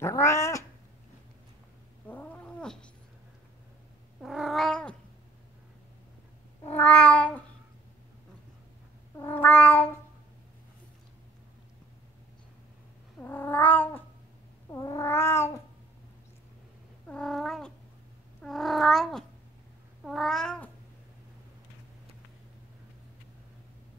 Right.